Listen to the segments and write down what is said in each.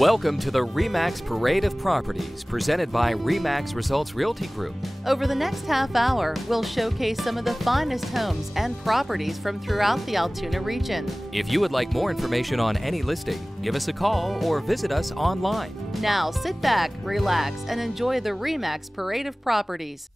Welcome to the REMAX Parade of Properties presented by REMAX Results Realty Group. Over the next half hour, we'll showcase some of the finest homes and properties from throughout the Altoona region. If you would like more information on any listing, give us a call or visit us online. Now sit back, relax, and enjoy the REMAX Parade of Properties.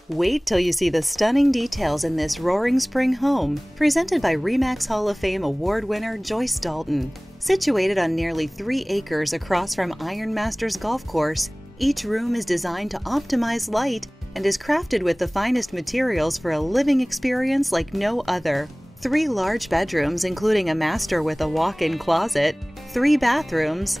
Wait till you see the stunning details in this Roaring Spring home, presented by REMAX Hall of Fame award winner Joyce Dalton. Situated on nearly three acres across from Iron Masters Golf Course, each room is designed to optimize light and is crafted with the finest materials for a living experience like no other. Three large bedrooms, including a master with a walk in closet, three bathrooms,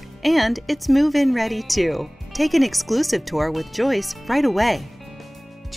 and it's move in ready too. Take an exclusive tour with Joyce right away.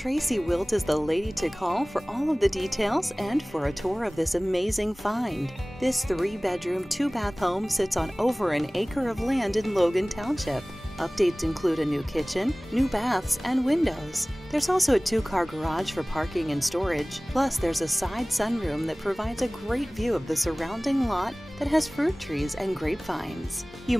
Tracy Wilt is the lady to call for all of the details and for a tour of this amazing find. This three bedroom, two bath home sits on over an acre of land in Logan Township. Updates include a new kitchen, new baths, and windows. There's also a two car garage for parking and storage. Plus, there's a side sunroom that provides a great view of the surrounding lot that has fruit trees and grapevines. You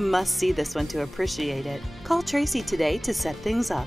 must see this one to appreciate it. Call Tracy today to set things up.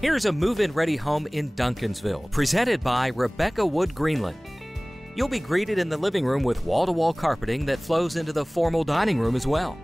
Here's a move in ready home in Duncansville, presented by Rebecca Wood Greenland. You'll be greeted in the living room with wall to wall carpeting that flows into the formal dining room as well.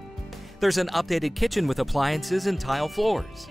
There's an updated kitchen with appliances and tile floors.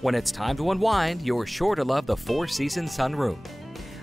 When it's time to unwind, you're sure to love the four season sunroom.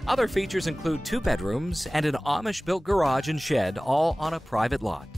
Other features include two bedrooms and an Amish built garage and shed, all on a private lot.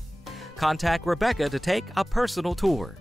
Contact Rebecca to take a personal tour.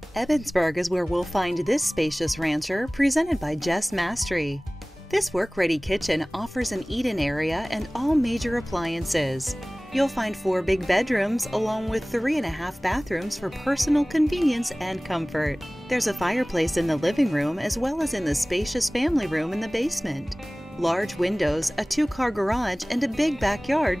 Ebensburg is where we'll find this spacious rancher presented by Jess Mastri. This work ready kitchen offers an eat in area and all major appliances. You'll find four big bedrooms along with three and a half bathrooms for personal convenience and comfort. There's a fireplace in the living room as well as in the spacious family room in the basement. Large windows, a two car garage, and a big backyard,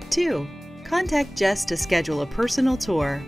too. Contact Jess to schedule a personal tour.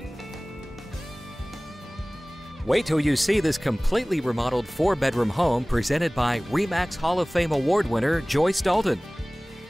Wait till you see this completely remodeled four bedroom home presented by REMAX Hall of Fame award winner Joyce Dalton.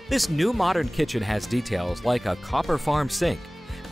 This new modern kitchen has details like a copper farm sink,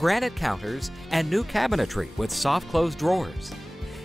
granite counters, and new cabinetry with soft closed drawers.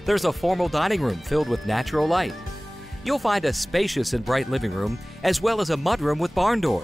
There's a formal dining room filled with natural light. You'll find a spacious and bright living room as well as a mudroom with barn door.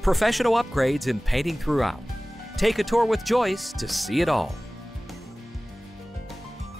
Professional upgrades and painting throughout. Take a tour with Joyce to see it all.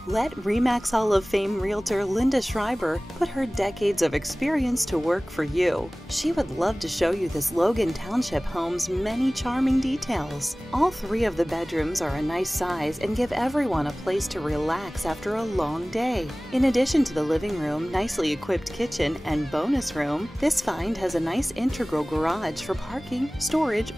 Let REMAX Hall of Fame realtor Linda Schreiber put her decades of experience to work for you. She would love to show you this Logan Township home's many charming details. All three of the bedrooms are a nice size and give everyone a place to relax after a long day. In addition to the living room, nicely equipped kitchen, and bonus room, this find has a nice integral garage for parking, storage,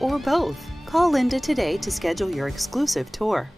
or both. Call Linda today to schedule your exclusive tour.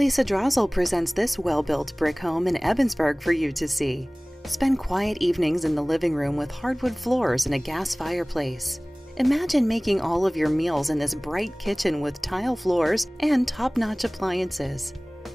Lisa Drzal presents this well built brick home in Ebensburg for you to see. Spend quiet evenings in the living room with hardwood floors and a gas fireplace. Imagine making all of your meals in this bright kitchen with tile floors and top notch appliances.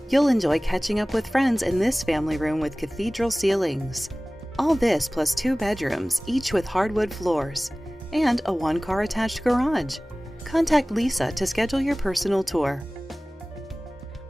You'll enjoy catching up with friends in this family room with cathedral ceilings. All this plus two bedrooms, each with hardwood floors, and a one car attached garage. Contact Lisa to schedule your personal tour.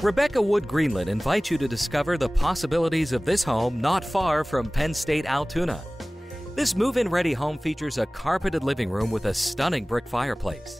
Rebecca Wood Greenland invites you to discover the possibilities of this home not far from Penn State Altoona. This move in ready home features a carpeted living room with a stunning brick fireplace.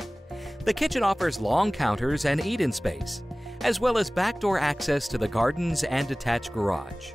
The kitchen offers long counters and eat in space, as well as backdoor access to the gardens and detached garage.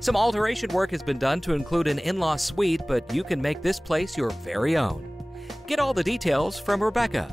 Some alteration work has been done to include an in law suite, but you can make this place your very own. Get all the details from Rebecca.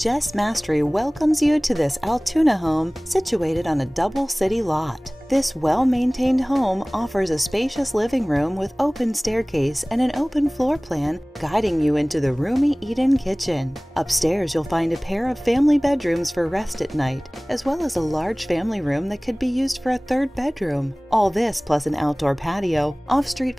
Jess Mastri welcomes you to this Altoona home situated on a double city lot. This well maintained home offers a spacious living room with open staircase and an open floor plan guiding you into the roomy eat in kitchen. Upstairs, you'll find a pair of family bedrooms for rest at night, as well as a large family room that could be used for a third bedroom. All this plus an outdoor patio, off street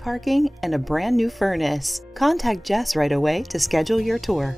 parking, and a brand new furnace. Contact Jess right away to schedule your tour.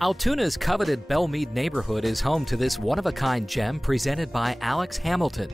Altoona's coveted Belmead neighborhood is home to this one of a kind gem presented by Alex Hamilton.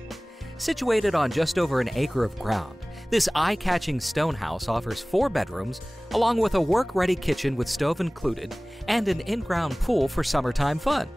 Situated on just over an acre of ground, This eye catching stone house offers four bedrooms, along with a work ready kitchen with stove included, and an in ground pool for summertime fun.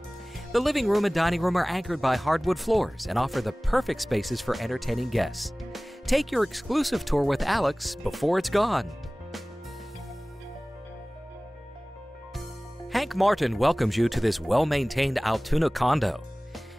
The living room and dining room are anchored by hardwood floors and offer the perfect spaces for entertaining guests. Take your exclusive tour with Alex before it's gone. Hank Martin welcomes you to this well maintained Altoona condo.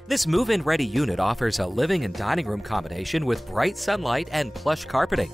This move in ready unit offers a living and dining room combination with bright sunlight and plush carpeting.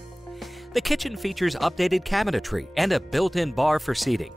The kitchen features updated cabinetry and a built in bar for seating.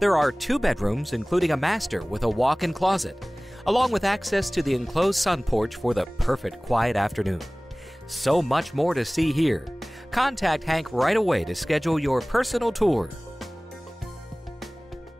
There are two bedrooms, including a master with a walk in closet, along with access to the enclosed sun porch for the perfect quiet afternoon. So much more to see here. Contact Hank right away to schedule your personal tour.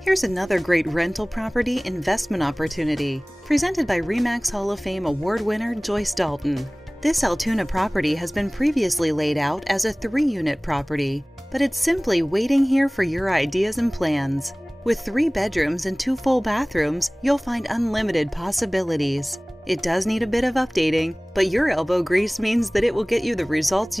Here's another great rental property investment opportunity presented by REMAX Hall of Fame award winner Joyce Dalton. This Altoona property has been previously laid out as a three unit property, but it's simply waiting here for your ideas and plans. With three bedrooms and two full bathrooms, you'll find unlimited possibilities. It does need a bit of updating, but your elbow grease means that it will get you the results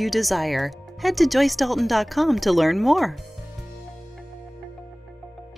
you desire. Head to joycedalton.com to learn more.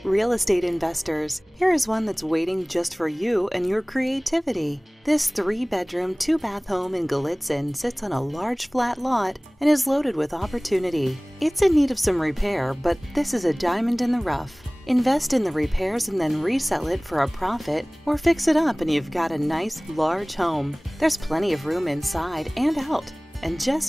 Real estate investors, here is one that's waiting just for you and your creativity. This three bedroom, two bath home in Gallitzin sits on a large flat lot and is loaded with opportunity. It's in need of some repair, but this is a diamond in the rough. Invest in the repairs and then resell it for a profit, or fix it up and you've got a nice, large home. There's plenty of room inside and out, and Jess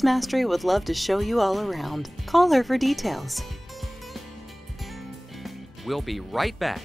Mastri would love to show you all around. Call her for details. We'll be right back.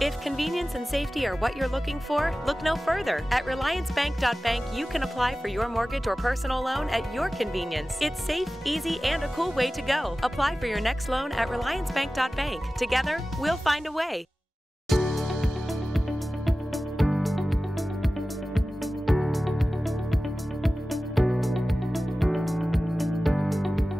If convenience and safety are what you're looking for, look no further. At RelianceBank.bank, you can apply for your mortgage or personal loan at your convenience. It's safe, easy, and a cool way to go. Apply for your next loan at RelianceBank.bank. Together, we'll find a way.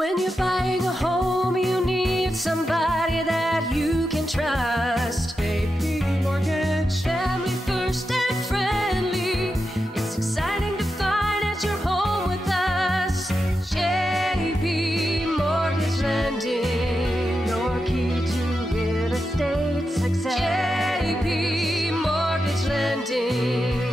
When you're buying a home, you need somebody that you can trust.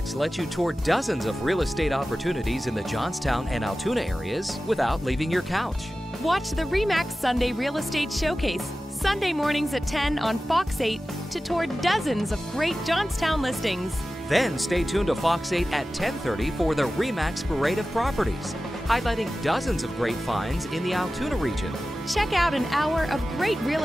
REMAX lets you tour dozens of real estate opportunities in the Johnstown and Altoona areas without leaving your couch. Watch the REMAX Sunday Real Estate Showcase, Sunday mornings at 10 on Fox 8 to tour dozens of great Johnstown listings. Then stay tuned to Fox 8 at 10:30 for the REMAX Parade of Properties, highlighting dozens of great finds in the Altoona region, Check out an hour of great real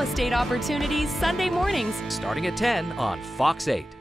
estate opportunities Sunday mornings. starting at 10 on Fox 8.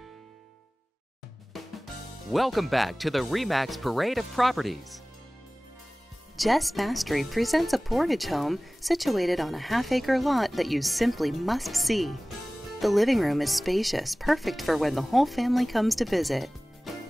Welcome back to the REMAX Parade of Properties. Jess Mastri presents a portage home situated on a half acre lot that you simply must see. The living room is spacious, perfect for when the whole family comes to visit.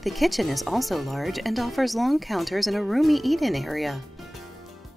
The kitchen is also large and offers long counters and a roomy eat in area.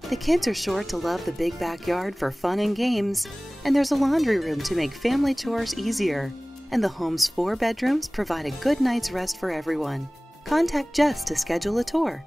The kids are sure to love the big backyard for fun and games, and there's a laundry room to make family chores easier. And the home's four bedrooms provide a good night's rest for everyone. Contact Jess to schedule a tour.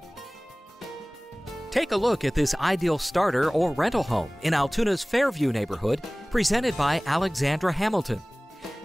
Take a look at this ideal starter or rental home in Altoona's Fairview neighborhood, presented by Alexandra Hamilton.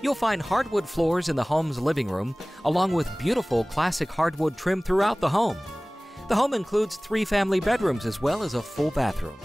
You'll find hardwood floors in the home's living room, along with beautiful classic hardwood trim throughout the home. The home includes three family bedrooms as well as a full bathroom.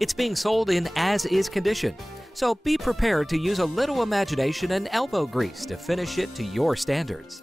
It's being sold in as is condition, so be prepared to use a little imagination and elbow grease to finish it to your standards.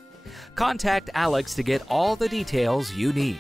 Contact Alex to get all the details you need.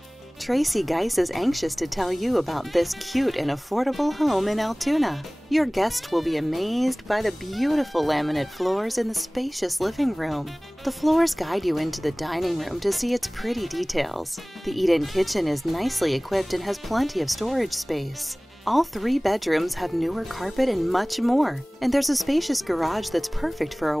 Tracy Geis is anxious to tell you about this cute and affordable home in Altoona. Your guest will be amazed by the beautiful laminate floors in the spacious living room. The floors guide you into the dining room to see its pretty details. The eat in kitchen is nicely equipped and has plenty of storage space. All three bedrooms have newer carpet and much more, and there's a spacious garage that's perfect for a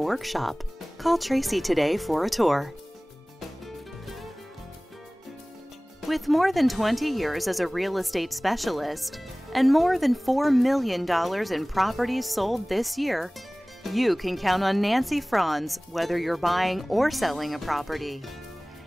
workshop. Call Tracy today for a tour. With more than 20 years as a real estate specialist and more than $4 million in properties sold this year, you can count on Nancy Frantz whether you're buying or selling a property.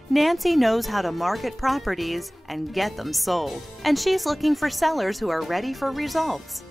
Nancy knows how to market properties and get them sold, and she's looking for sellers who are ready for results.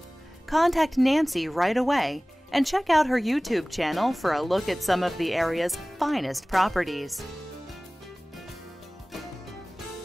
Contact Nancy right away and check out her YouTube channel for a look at some of the area's finest properties.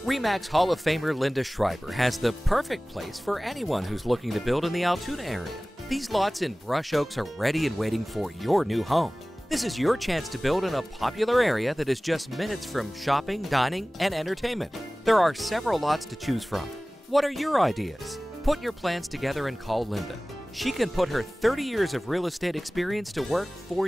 REMAX Hall of Famer Linda Schreiber has the perfect place for anyone who's looking to build in the Altoona area. These lots in Brush Oaks are ready and waiting for your new home. This is your chance to build in a popular area that is just minutes from shopping, dining, and entertainment. There are several lots to choose from. What are your ideas? Put your plans together and call Linda. She can put her 30 years of real estate experience to work for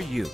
you.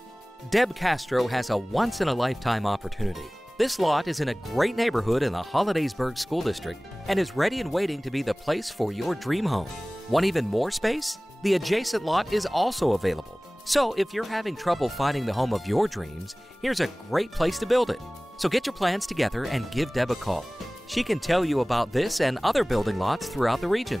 Deb Castro has a once in a lifetime opportunity. This lot is in a great neighborhood in the Hollidaysburg School District and is ready and waiting to be the place for your dream home. Want even more space? The adjacent lot is also available. So if you're having trouble finding the home of your dreams, here's a great place to build it. So get your plans together and give Deb a call. She can tell you about this and other building lots throughout the region.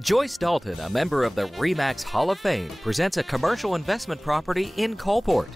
Joyce Dalton, a member of the REMAX Hall of Fame, presents a commercial investment property in Coalport.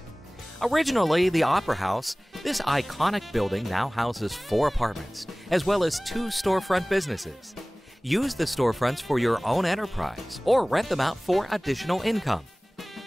Originally the Opera House, this iconic building now houses four apartments, as well as two storefront businesses. Use the storefronts for your own enterprise or rent them out for additional income.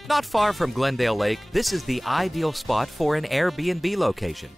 Not far from Glendale Lake, this is the ideal spot for an Airbnb location.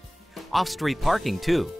Off street parking, too.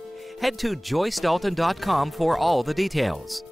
Head to joycedalton.com for all the details.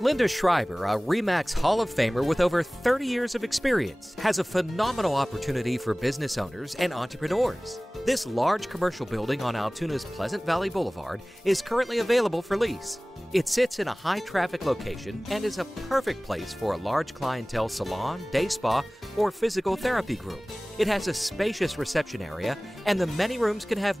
Linda Schreiber, a REMAX Hall of Famer with over 30 years of experience, has a phenomenal opportunity for business owners and entrepreneurs. This large commercial building on Altoona's Pleasant Valley Boulevard is currently available for lease. It sits in a high traffic location and is a perfect place for a large clientele salon, day spa, or physical therapy group. It has a spacious reception area and the many rooms can have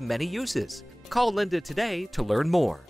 many uses. Call Linda today to learn more.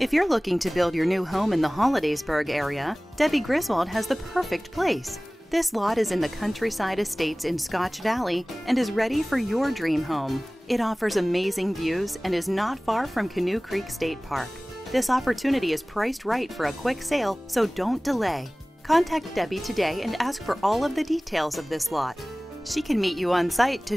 If you're looking to build your new home in the Hollidaysburg area, Debbie Griswold has the perfect place. This lot is in the Countryside Estates in Scotch Valley and is ready for your dream home. It offers amazing views and is not far from Canoe Creek State Park. This opportunity is priced right for a quick sale, so don't delay. Contact Debbie today and ask for all of the details of this lot. She can meet you on site to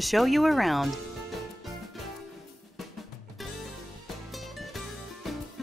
show you around.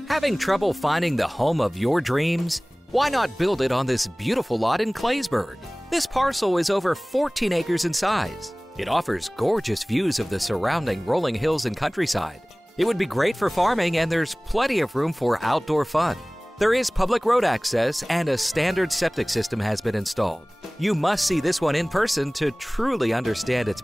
Having trouble finding the home of your dreams? Why not build it on this beautiful lot in Claysburg? This parcel is over 14 acres in size. It offers gorgeous views of the surrounding rolling hills and countryside. It would be great for farming, and there's plenty of room for outdoor fun. There is public road access, and a standard septic system has been installed. You must see this one in person to truly understand its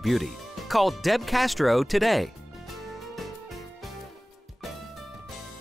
beauty. Call Deb Castro today.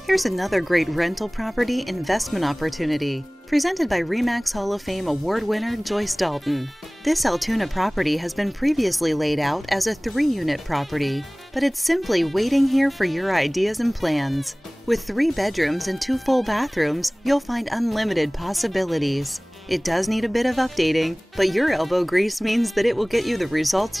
Here's another great rental property investment opportunity presented by REMAX Hall of Fame award winner Joyce Dalton. This Altoona property has been previously laid out as a three unit property, but it's simply waiting here for your ideas and plans. With three bedrooms and two full bathrooms, you'll find unlimited possibilities. It does need a bit of updating, but your elbow grease means that it will get you the results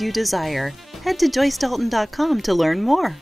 you desire. Head to joycedalton.com to learn more.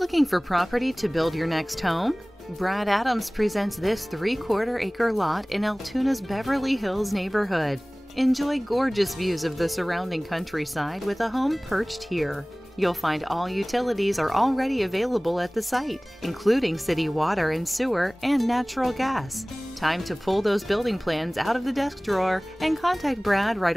Looking for property to build your next home? Brad Adams presents this three quarter acre lot in Altoona's Beverly Hills neighborhood. Enjoy gorgeous views of the surrounding countryside with a home perched here. You'll find all utilities are already available at the site, including city water and sewer and natural gas. Time to pull those building plans out of the desk drawer and contact Brad right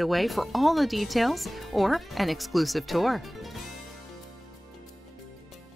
away for all the details or an exclusive tour.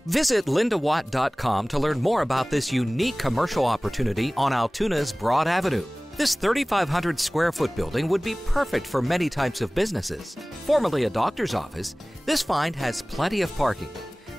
Visit lindawatt.com to learn more about this unique commercial opportunity on Altoona's Broad Avenue. This 3,500 square foot building would be perfect for many types of businesses. Formerly a doctor's office, this find has plenty of parking.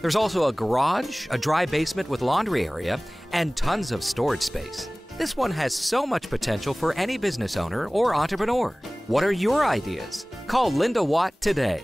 There's also a garage, a dry basement with laundry area, and tons of storage space. This one has so much potential for any business owner or entrepreneur. What are your ideas? Call Linda Watt today.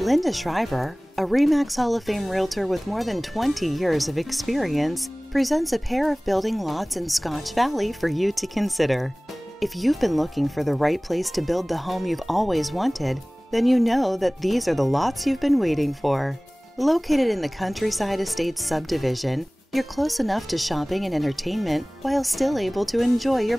Linda Schreiber, a REMAX Hall of Fame realtor with more than 20 years of experience presents a pair of building lots in Scotch Valley for you to consider. If you've been looking for the right place to build the home you've always wanted, then you know that these are the lots you've been waiting for. Located in the Countryside Estates subdivision, you're close enough to shopping and entertainment while still able to enjoy your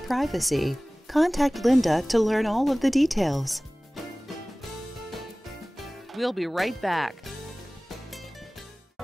privacy. Contact Linda to learn all of the details. We'll be right back.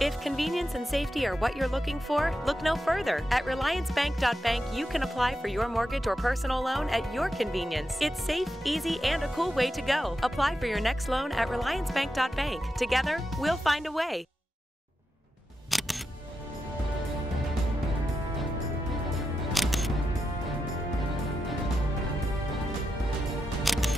If convenience and safety are what you're looking for, look no further. At RelianceBank.bank, you can apply for your mortgage or personal loan at your convenience. It's safe, easy, and a cool way to go. Apply for your next loan at RelianceBank.bank. Together, we'll find a way.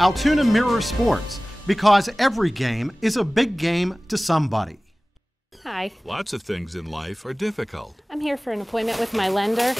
Altoona Mirror Sports, because every game is a big game to somebody. Hi, Lots of things in life are difficult. I'm here for an appointment with my lender.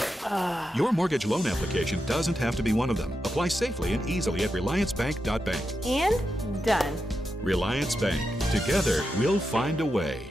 Your mortgage loan application doesn't have to be one of them. Apply safely and easily at RelianceBank.bank. And done. Reliance Bank. Together, we'll find a way.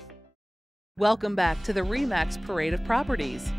Welcome back to the REMAX Parade of Properties.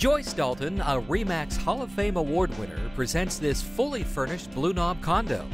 Joyce Dalton, a REMAX Hall of Fame award winner, presents this fully furnished Blue Knob condo.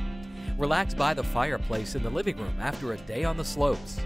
Relax by the fireplace in the living room after a day on the slopes.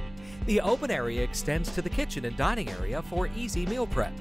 The open area extends to the kitchen and dining area for easy meal prep.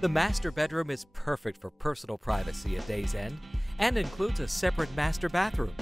The master bedroom is perfect for personal privacy at day's end and includes a separate master bathroom.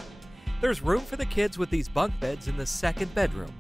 There's room for the kids with these bunk beds in the second bedroom.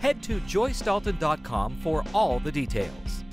Head to joycedalton.com for all the details.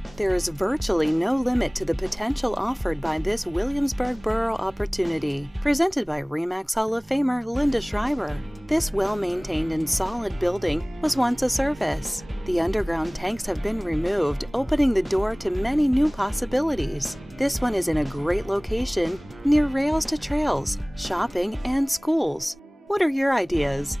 There is virtually no limit to the potential offered by this Williamsburg Borough opportunity, presented by REMAX Hall of Famer Linda Schreiber. This well maintained and solid building was once a service. The underground tanks have been removed, opening the door to many new possibilities. This one is in a great location near rails to trails, shopping, and schools. What are your ideas?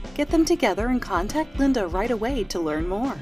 Get them together and contact Linda right away to learn more.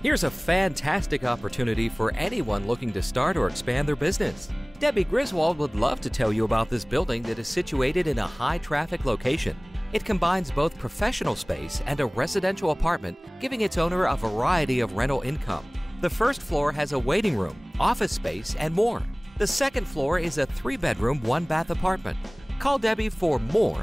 Here's a fantastic opportunity for anyone looking to start or expand their business. Debbie Griswold would love to tell you about this building that is situated in a high traffic location. It combines both professional space and a residential apartment, giving its owner a variety of rental income. The first floor has a waiting room, office space, and more. The second floor is a three bedroom, one bath apartment. Call Debbie for more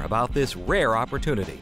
about this rare opportunity.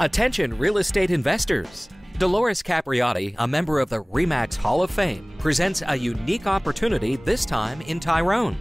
Attention real estate investors! Dolores Capriotti, a member of the REMAX Hall of Fame, presents a unique opportunity this time in Tyrone.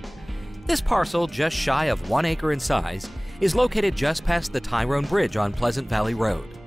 This parcel, just shy of one acre in size, is located just past the Tyrone Bridge on Pleasant Valley Road.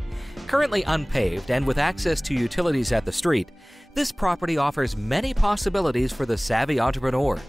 Currently unpaved and with access to utilities at the street, this property offers many possibilities for the savvy entrepreneur.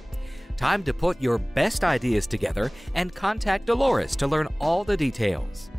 Time to put your best ideas together and contact Dolores to learn all the details.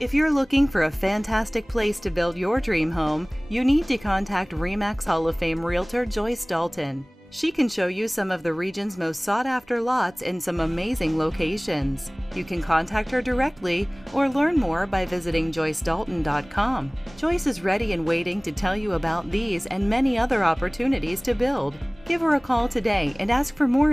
If you're looking for a fantastic place to build your dream home, you need to contact REMAX Hall of Fame realtor Joyce Dalton. She can show you some of the region's most sought after lots in some amazing locations. You can contact her directly or learn more by visiting joycedalton.com. Joyce is ready and waiting to tell you about these and many other opportunities to build. Give her a call today and ask for more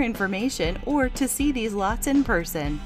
information or to see these lots in person.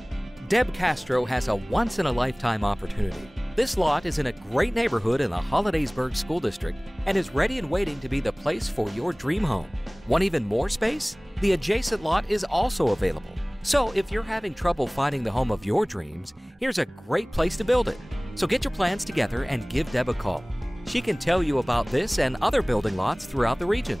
Deb Castro has a once in a lifetime opportunity. This lot is in a great neighborhood in the Hollidaysburg School District and is ready and waiting to be the place for your dream home. Want even more space? The adjacent lot is also available. So if you're having trouble finding the home of your dreams, here's a great place to build it. So get your plans together and give Deb a call. She can tell you about this and other building lots throughout the region.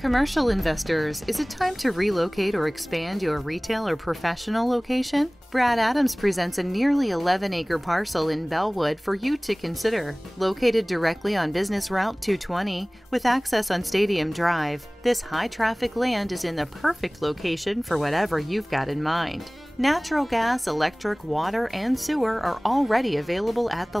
Commercial investors, is it time to relocate or expand your retail or professional location? Brad Adams presents a nearly 11 acre parcel in Bellwood for you to consider. Located directly on Business Route 220 with access on Stadium Drive, this high traffic land is in the perfect location for whatever you've got in mind. Natural gas, electric, water, and sewer are already available at the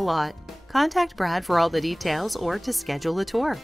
lot. Contact Brad for all the details or to schedule a tour.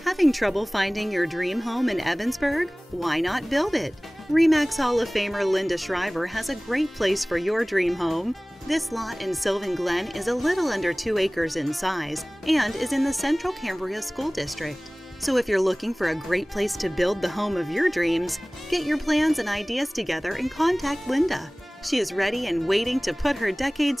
Having trouble finding your dream home in Ebensburg? Why not build it? REMAX Hall of Famer Linda Schreiber has a great place for your dream home. This lot in Sylvan Glen is a little under 2 acres in size and is in the Central Cambria School District. So if you're looking for a great place to build the home of your dreams, get your plans and ideas together and contact Linda. She is ready and waiting to put her decades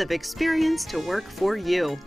of experience to work for you.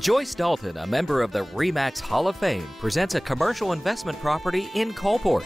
Joyce Dalton, a member of the REMAX Hall of Fame, presents a commercial investment property in Coalport.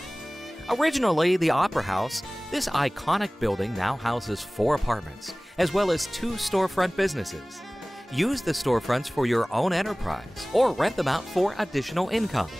Originally the Opera House, this iconic building now houses four apartments, as well as two storefront businesses. Use the storefronts for your own enterprise or rent them out for additional income.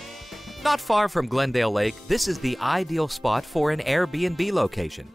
Not far from Glendale Lake, this is the ideal spot for an Airbnb location.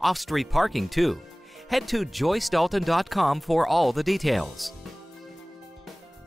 Off street parking, too. Head to joycedalton.com for all the details.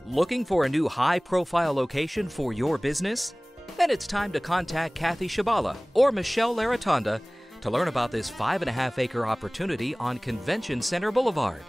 Looking for a new high profile location for your business? Then it's time to contact Kathy Chabala or Michelle Laratonda to learn about this five and a half acre opportunity on Convention Center Boulevard.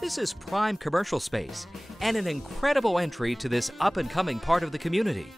This is prime commercial space and an incredible entry to this up and coming part of the community.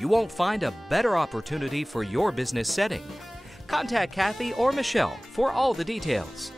You won't find a better opportunity for your business setting. Contact Kathy or Michelle for all the details.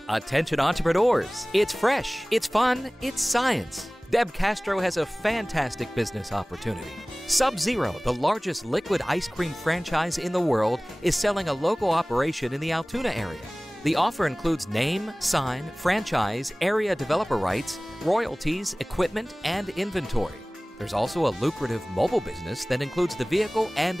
Attention entrepreneurs! It's fresh, it's fun, it's science. Deb Castro has a fantastic business opportunity. Sub Zero, the largest liquid ice cream franchise in the world, is selling a local operation in the Altoona area. The offer includes name, sign, franchise, area developer rights, royalties, equipment, and inventory. There's also a lucrative mobile business that includes the vehicle and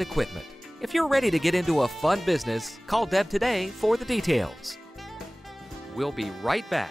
equipment. If you're ready to get into a fun business, call Deb today for the details. We'll be right back.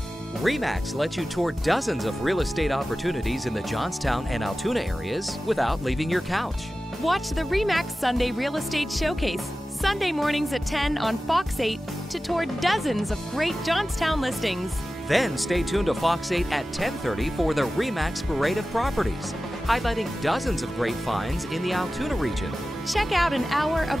REMAX lets you tour dozens of real estate opportunities in the Johnstown and Altoona areas without leaving your couch. Watch the REMAX Sunday Real Estate Showcase Sunday mornings at 10 on Fox 8 to tour dozens of great Johnstown listings. Then stay tuned to Fox 8 at 10:30 for the REMAX Parade of Properties, highlighting dozens of great finds in the Altoona region. Check out an hour of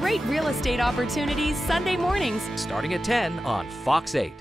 great real estate opportunities Sunday mornings. Starting at 10 on Fox 8.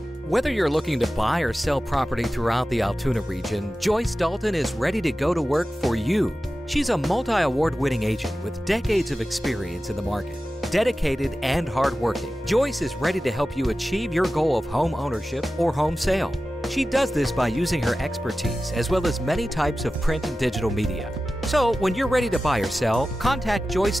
Whether you're looking to buy or sell property throughout the Altoona region, Joyce Dalton is ready to go to work for you. She's a multi award winning agent with decades of experience in the market. Dedicated and hardworking, Joyce is ready to help you achieve your goal of home ownership or home sale. She does this by using her expertise as well as many types of print and digital media. So, when you're ready to buy or sell, contact Joyce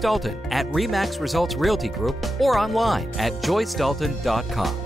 Dalton at Remax Results Realty Group or online at joycedalton.com.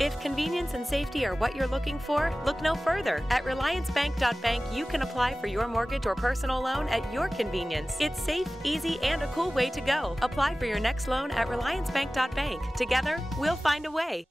If convenience and safety are what you're looking for, look no further. At RelianceBank.bank, you can apply for your mortgage or personal loan at your convenience. It's safe, easy, and a cool way to go. Apply for your next loan at RelianceBank.bank. Together, we'll find a way.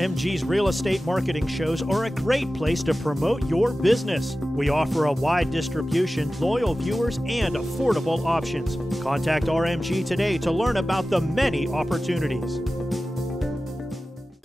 RMG's real estate marketing shows are a great place to promote your business. We offer a wide distribution, loyal viewers, and affordable options. Contact RMG today to learn about the many opportunities.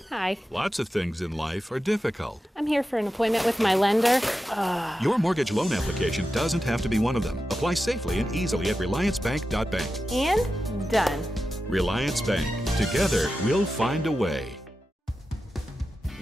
Hi, Lots of things in life are difficult. I'm here for an appointment with my lender. Ah. Your mortgage loan application doesn't have to be one of them. Apply safely and easily at reliancebank.bank. And done. Reliance Bank. Together, we'll find a way.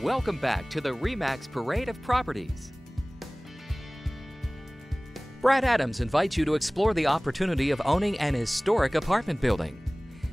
Welcome back to the REMAX Parade of Properties. Brad Adams invites you to explore the opportunity of owning an historic apartment building.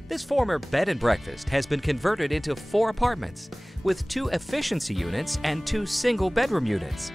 This former bed and breakfast has been converted into four apartments with two efficiency units and two single bedroom units.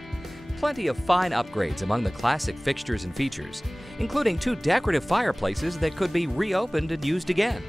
Plenty of fine upgrades among the classic fixtures and features, including two decorative fireplaces that could be reopened and used again.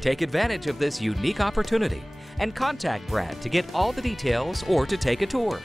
Take advantage of this unique opportunity and contact Brad to get all the details or to take a tour.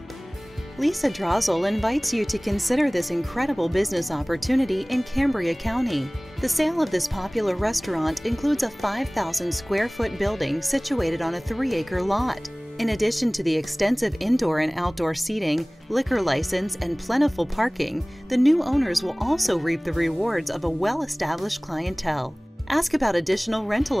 Lisa Drzal invites you to consider this incredible business opportunity in Cambria County. The sale of this popular restaurant includes a 5,000 square foot building situated on a 3 acre lot. In addition to the extensive indoor and outdoor seating, liquor license, and plentiful parking, the new owners will also reap the rewards of a well established clientele. Ask about additional rental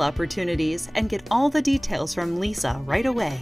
opportunities and get all the details from Lisa right away.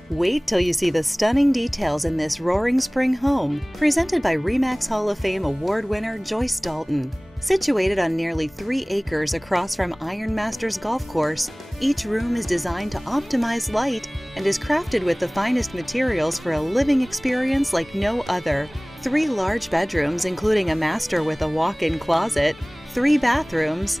Wait till you see the stunning details in this Roaring Spring home, presented by REMAX Hall of Fame award winner Joyce Dalton. Situated on nearly three acres across from Iron Masters Golf Course, each room is designed to optimize light and is crafted with the finest materials for a living experience like no other. Three large bedrooms, including a master with a walk in closet, three bathrooms,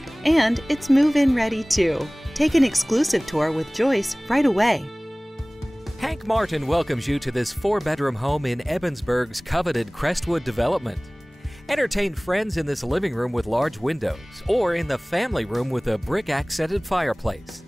and it's move in ready too. Take an exclusive tour with Joyce right away. Hank Martin welcomes you to this four bedroom home in Ebensburg's coveted Crestwood development. Entertain friends in this living room with large windows or in the family room with a brick accented fireplace.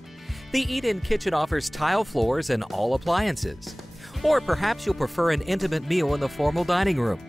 The eat in kitchen offers tile floors and all appliances. Or perhaps you'll prefer an intimate meal in the formal dining room.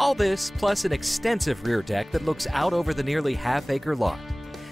All this plus an extensive rear deck that looks out over the nearly half acre lot.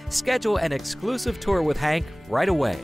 Schedule an exclusive tour with Hank right away.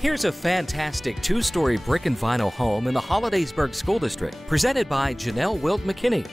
Here's a fantastic two story brick and vinyl home in the Hollidaysburg School District, presented by Janelle Wilt McKinney.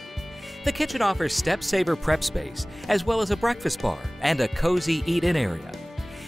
The kitchen offers step saver prep space, as well as a breakfast bar and a cozy eat in area.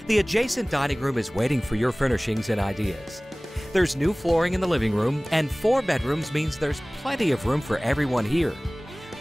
The adjacent dining room is waiting for your furnishings and ideas. There's new flooring in the living room, and four bedrooms means there's plenty of room for everyone here.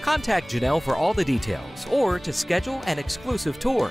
Contact Janelle for all the details or to schedule an exclusive tour.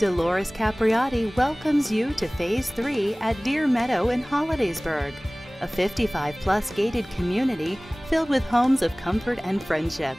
Dolores Capriotti welcomes you to Phase 3 at Deer Meadow in Hollidaysburg, a 55 plus gated community filled with homes of comfort and friendship.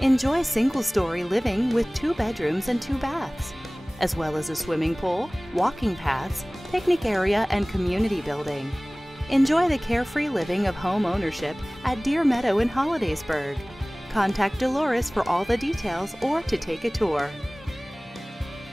Enjoy single story living with two bedrooms and two baths, as well as a swimming pool, walking paths, picnic area, and community building. Enjoy the carefree living of home ownership at Deer Meadow in Hollidaysburg. Contact Dolores for all the details or to take a tour.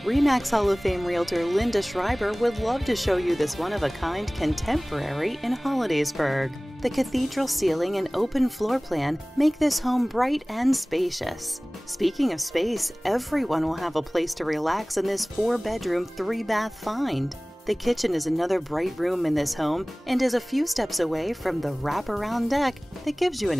REMAX Hall of Fame realtor Linda Schreiber would love to show you this one of a kind contemporary in Hollidaysburg. The cathedral ceiling and open floor plan make this home bright and spacious. Speaking of space, everyone will have a place to relax in this four bedroom, three bath find. The kitchen is another bright room in this home and is a few steps away from the wraparound deck that gives you an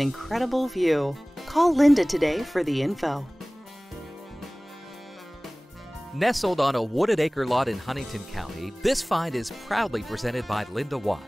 incredible view. Call Linda today for the info. Nestled on a wooded acre lot in Huntingdon County, this find is proudly presented by Linda Watt.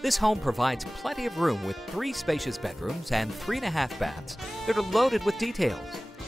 This home provides plenty of room with three spacious bedrooms and three and a half baths that are loaded with details.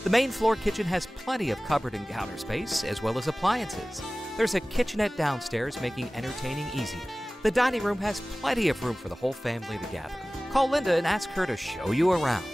The main floor kitchen has plenty of cupboard and counter space, as well as appliances. There's a kitchenette downstairs, making entertaining easier. The dining room has plenty of room for the whole family to gather. Call Linda and ask her to show you around.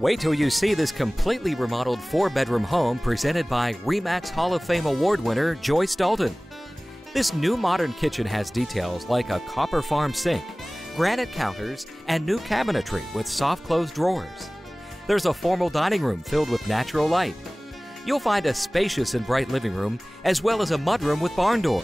Wait till you see this completely remodeled four bedroom home presented by REMAX Hall of Fame award winner Joyce Dalton. This new modern kitchen has details like a copper farm sink, granite counters, and new cabinetry with soft close drawers. There's a formal dining room filled with natural light. You'll find a spacious and bright living room, as well as a mudroom with barn door.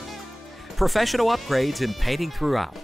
Professional upgrades and painting throughout.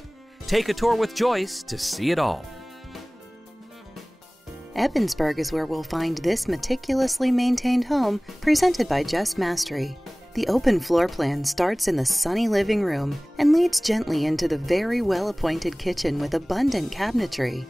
Take a tour with Joyce to see it all. Ebensburg is where we'll find this meticulously maintained home presented by Jess Mastri. The open floor plan starts in the sunny living room and leads gently into the very well appointed kitchen with abundant cabinetry.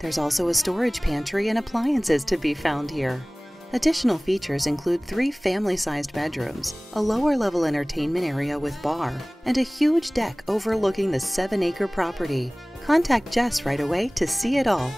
There's also a storage pantry and appliances to be found here. Additional features include three family sized bedrooms, a lower level entertainment area with bar, and a huge deck overlooking the 7 acre property. Contact Jess right away to see it all.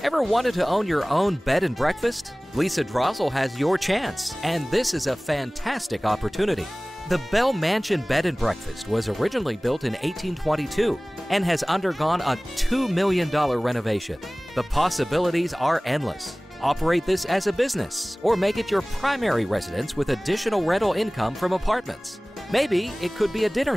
Ever wanted to own your own bed and breakfast? Lisa Drzal has your chance, and this is a fantastic opportunity. The Bell Mansion Bed and Breakfast was originally built in 1822 and has undergone a $2 million renovation. The possibilities are endless. Operate this as a business or make it your primary residence with additional rental income from apartments. Maybe it could be a dinner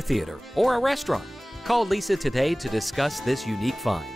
theater or a restaurant. Call Lisa today to discuss this unique find.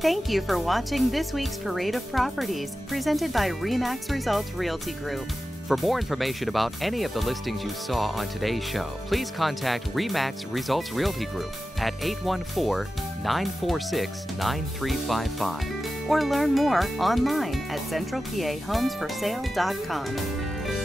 Thank you for watching this week's Parade of Properties presented by REMAX Results Realty Group. For more information about any of the listings you saw on today's show, please contact REMAX Results Realty Group at 814 946 9355. Or learn more online at centralpahomesforsale.com.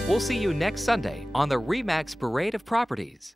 We'll see you next Sunday on the REMAX Parade of Properties.